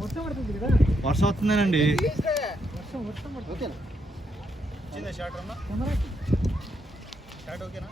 వర్షం పడుతుంది కదా వర్షం వస్తుందేనండి? వర్షం వర్షం పడుతుంది చిన్న షార్ట్ అన్న కెమెరాకి షార్ట్ ఓకేనా?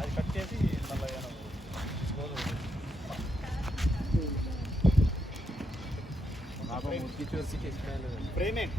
అది కట్ చేసి మళ్ళీ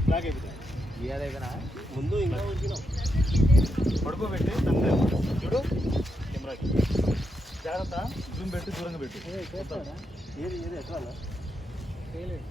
బ్లాక్ అయిపోతుంది ముందు ఇంకా పడుకోబెట్టి చూడు కెమెరాకి జాగ్రత్త జూమ్ పెట్టి దూరంగా పెట్టు. ఏది ఏది ఎట్లా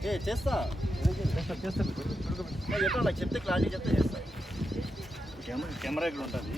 ఏ చేస్తా. చేస్తా చేస్తా. ఎట్లా చెప్తే క్లారిటీ చెప్తే చేస్తా. కెమెరా కెమెరా ఇక్కడ ఉంటుంది.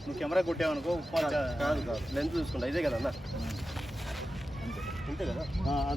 నువ్వు కెమెరా కొట్టావనుకో ఉప్మా కాదు కాదు లెన్స్ చూసుకుంటా. ఇదే కదా అంతే. కదా?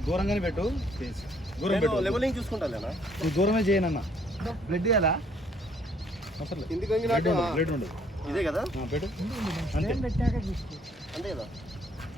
దూరంగానే పెట్టు. చేసి. లెవెలింగ్ నువ్వు దూరమే చేయనన్న బ్లడ్ ఇవ్వాలా బ్లడ్ వంగినట్టు ఉండదు బ్లడ్ ఉండదు. ఇదే కదా? ఆ, పెట్టు. అంతే. ఫ్రేమ్ పెట్టాక చూసుకో. అంతే కదా?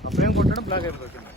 ఆ ఫ్రేమ్ కొట్టడం బ్లాక్ అయిపోతుంది.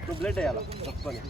నువ్వు బ్లడ్ వేయాలా? తప్పని.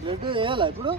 బ్లడ్ వేయాలా ఇప్పుడు?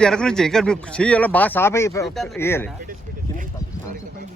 వెనక నుంచి ఇంకా మీకు చెయ్యి అలా బాగా సాఫ్ అయ్యి వేయాలి. ఏ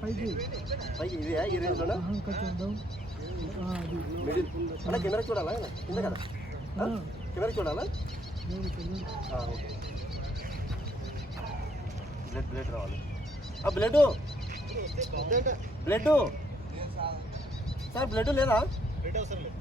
పైకి ఇది ఈ అది మిడిల్. అన్న కెమెరా చూడాలా? కింద? కదా కెమెరా చూడాలా? ఓకే. బ్లడ్ బ్లడ్ రావాలి. ఆ బ్లడ్ బ్లడ్ సార్ బ్లడ్ లేదా? బ్లడ్ అవసరం లేదు.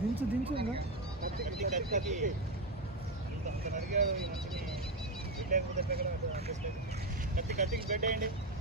దించు దించు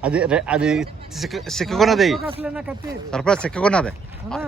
అది అది సిక్క సిక్కుకున్నది. ఫోకస్ లేనా కత్తి? సరఫరా సిక్కుకున్నది. అన్నా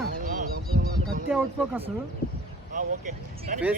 కత్తి అవుట్ ఫోకస్ ఆ, ఓకే. కానీ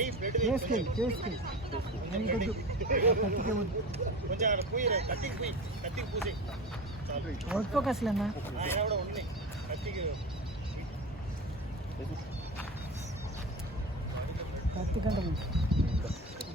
కత్తి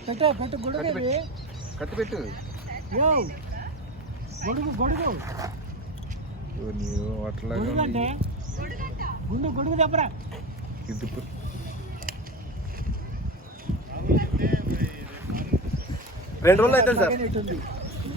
కంట పెట్ట పెట్టు గొడుగు. కత్తి పెట్టు. యో గొడుగు గొడుగు. గొడుగు అంటే? గుండు గొడుగు దెబ్బరా. రెండు రోజులు అవుతుంది సార్.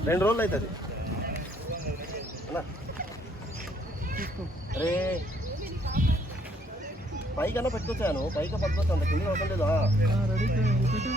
రెండు రోజులు అవుతుంది. అరే పైకన్నా పెట్టుకొచ్చాను. పైకి పట్టుకొచ్చు అంత కింద అవసరం లేదా? ఆ, రెడీ ఇది పెట్టు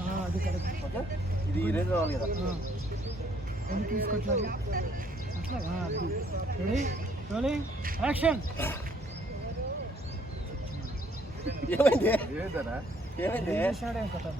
ఆ, అది కరెక్ట్. ఓకే? ఇది ఈ రేంజ్ రావాలి కదా. అది ఏమైంది? ఏమైంది? చేశాడే కదా.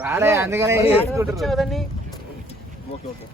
రాలే రాలే అందుకనే ఓకే ఓకే.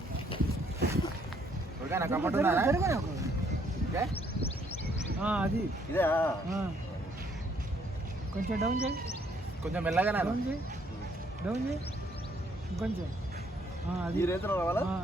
అది. ఇదే. కొంచెం డౌన్ చేయి. కొంచెం మెల్లగా డౌన్ చేయి. డౌన్ చేయి. ఇంకొంచెం. ఆ, అది.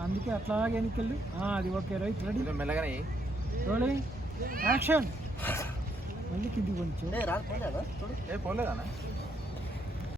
అందుకే అట్లాగే వెనక్కి అది ఓకే రైట్ రెడీ. మెల్లగానే రోలింగ్. యాక్షన్. మళ్ళీ కిందికి కొంచెం ఏ రా పోలేదా? పోలేదా